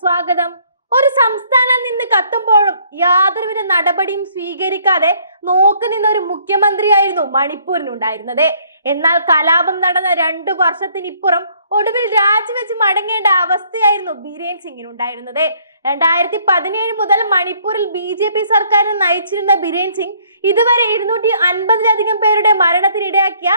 സ്വാഗതം. ഒരു സംസ്ഥാനം നിന്ന് കത്തുമ്പോഴും യാതൊരുവിധ നടപടിയും സ്വീകരിക്കാതെ നോക്കി നിന്ന ഒരു മുഖ്യമന്ത്രിയായിരുന്നു മണിപ്പൂരിനുണ്ടായിരുന്നത്. എന്നാൽ കലാപം നടന്ന രണ്ടു വർഷത്തിനിപ്പുറം ഒടുവിൽ രാജിവെച്ച് മടങ്ങേണ്ട അവസ്ഥയായിരുന്നു ബീരേൻ സിംഗിനുണ്ടായിരുന്നത്. രണ്ടായിരത്തി പതിനേഴ് മുതൽ മണിപ്പൂരിൽ ബി ജെ പി സർക്കാരിനെ നയിച്ചിരുന്ന ബിരേൻ സിംഗ് ഇതുവരെ ഇരുന്നൂറ്റി അൻപതിലധികം പേരുടെ മരണത്തിനിടയാക്കിയ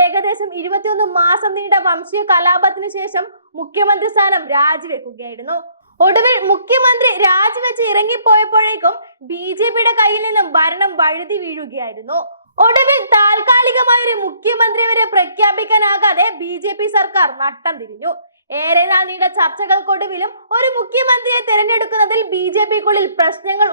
ഏകദേശം ഇരുപത്തിയൊന്ന് മാസം നീണ്ട വംശീയ കലാപത്തിന് ശേഷം മുഖ്യമന്ത്രി സ്ഥാനം രാജിവെക്കുകയായിരുന്നു. ഒടുവിൽ മുഖ്യമന്ത്രി രാജിവെച്ച് ഇറങ്ങിപ്പോയപ്പോഴേക്കും ബി ജെ പിയുടെ കയ്യിൽ നിന്നും ഭരണം വഴുതി വീഴുകയായിരുന്നു. ഒടുവിൽ താൽക്കാലികമായ ഒരു മുഖ്യമന്ത്രി വരെ പ്രഖ്യാപിക്കാനാകാതെ ബി ജെ പി സർക്കാർ നട്ടം തിരിഞ്ഞു. ഏറെ നീണ്ട ചർച്ചകൾക്കൊടുവിലും ഒരു മുഖ്യമന്ത്രിയെ തിരഞ്ഞെടുക്കുന്നതിൽ ബി ജെ പിക്കുള്ളിൽ പ്രശ്നങ്ങൾ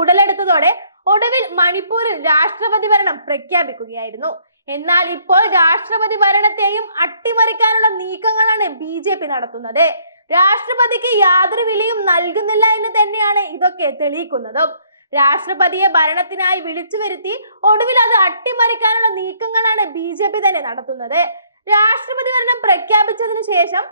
ഉടലെടുത്തതോടെ ഒടുവിൽ മണിപ്പൂരിൽ രാഷ്ട്രപതി ഭരണം പ്രഖ്യാപിക്കുകയായിരുന്നു. എന്നാൽ ഇപ്പോൾ രാഷ്ട്രപതി ഭരണത്തെയും അട്ടിമറിക്കാനുള്ള നീക്കങ്ങളാണ് ബി ജെ പി നടത്തുന്നത്. രാഷ്ട്രപതിക്ക് യാതൊരു വിലയും നൽകുന്നില്ല എന്ന് തന്നെയാണ് ഇതൊക്കെ തെളിയിക്കുന്നതും. രാഷ്ട്രപതിയെ ഭരണത്തിനായി വിളിച്ചു വരുത്തി ഒടുവിൽ അത് അട്ടിമറിക്കാനുള്ള നീക്കങ്ങളാണ് ബി ജെ പി തന്നെ നടത്തുന്നത്. രാഷ്ട്രപതി ഭരണം പ്രഖ്യാപിച്ചതിന് ശേഷം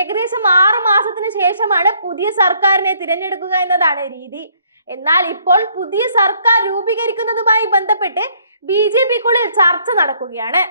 ഏകദേശം ആറു മാസത്തിന് ശേഷമാണ് പുതിയ സർക്കാരിനെ തിരഞ്ഞെടുക്കുക എന്നതാണ് രീതി. എന്നാൽ ഇപ്പോൾ പുതിയ സർക്കാർ രൂപീകരിക്കുന്നതുമായി ബന്ധപ്പെട്ട് ബി ജെ പിക്കുള്ളിൽ ചർച്ച നടക്കുകയാണ്.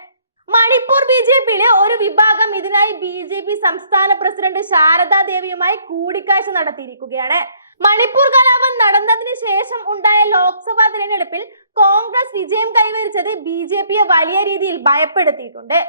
മണിപ്പൂർ ബി ജെ പിയിലെ ഒരു വിഭാഗം ഇതിനായി ബി ജെ പി സംസ്ഥാന പ്രസിഡന്റ് ശാരദാ ദേവിയുമായി കൂടിക്കാഴ്ച നടത്തിയിരിക്കുകയാണ്. മണിപ്പൂർ കലാപം നടന്നതിന് ശേഷം ഉണ്ടായ ലോക്സഭാ തിരഞ്ഞെടുപ്പിൽ കോൺഗ്രസ് വിജയം കൈവരിച്ചത് ബി ജെ പിയെ വലിയ രീതിയിൽ ഭയപ്പെടുത്തിയിട്ടുണ്ട്.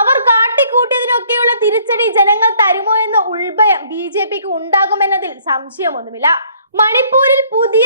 അവർ കാട്ടിക്കൂട്ടിയതിനൊക്കെയുള്ള തിരിച്ചടി ജനങ്ങൾ തരുമോ എന്ന ഉൾഭയം ബി ജെ പിക്ക് ഉണ്ടാകുമെന്നതിൽ സംശയമൊന്നുമില്ല. മണിപ്പൂരിൽ പുതിയ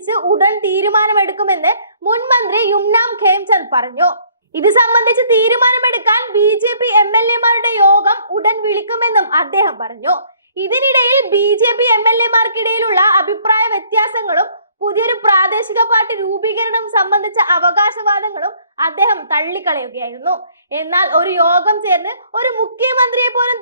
സംബന്ധിച്ച് ഉടൻ തീരുമാനമെടുക്കുമെന്ന് മുൻ മന്ത്രി യുംനാം ഖേംചന്ദ് പറഞ്ഞു. ഇത് സംബന്ധിച്ച് തീരുമാനമെടുക്കാൻ B J P M L എമാരുടെ യോഗം ഉടൻ വിളിക്കുമെന്നും അദ്ദേഹം പറഞ്ഞു. ഇതിനിടയിൽ B J P M L എമാർക്കിടയിലുള്ള അഭിപ്രായ വ്യത്യാസങ്ങളും പുതിയൊരു പ്രാദേശിക പാർട്ടി രൂപീകരണം സംബന്ധിച്ച അവകാശവാദങ്ങളും അദ്ദേഹം തള്ളിക്കളയുകയായിരുന്നു. എന്നാൽ ഒരു യോഗം ചേർന്ന് ഒരു മുഖ്യമന്ത്രിയെ പോലും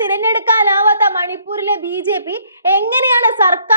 തിരഞ്ഞെടുക്കാനാവാത്ത മണിപ്പൂരിലെ ബി എങ്ങനെയാണ് സർക്കാർ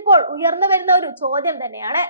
ഇപ്പോൾ ഉയർന്നു വരുന്ന ഒരു ചോദ്യം തന്നെയാണ്.